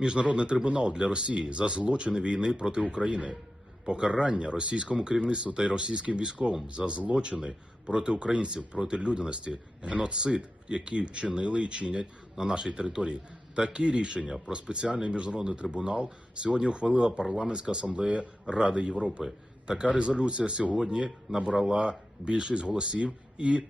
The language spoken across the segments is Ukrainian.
Міжнародний трибунал для Росії за злочини війни проти України, покарання російському керівництву та й російським військовим за злочини проти українців, проти людяності, геноцид, який вчинили і чинять на нашій території. Такі рішення про спеціальний міжнародний трибунал сьогодні ухвалила парламентська асамблея Ради Європи. Така резолюція сьогодні набрала більшість голосів і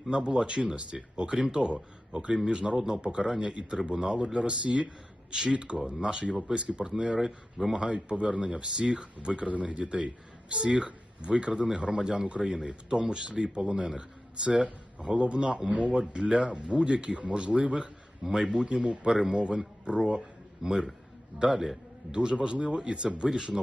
набула чинності. Окрім того, окрім міжнародного покарання і трибуналу для Росії, чітко наші європейські партнери вимагають повернення всіх викрадених дітей, всіх викрадених громадян України, в тому числі і полонених. Це головна умова для будь-яких можливих в майбутньому перемовин про мир. Далі дуже важливо, і це вирішено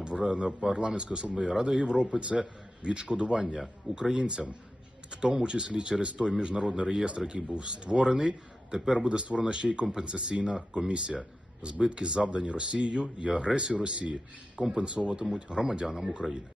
в парламентської асамблеї Ради Європи. Це відшкодування українцям, в тому числі через той міжнародний реєстр, який був створений. Тепер буде створена ще й компенсаційна комісія. Збитки, завдані Росією і агресію Росії, компенсуватимуть громадянам України.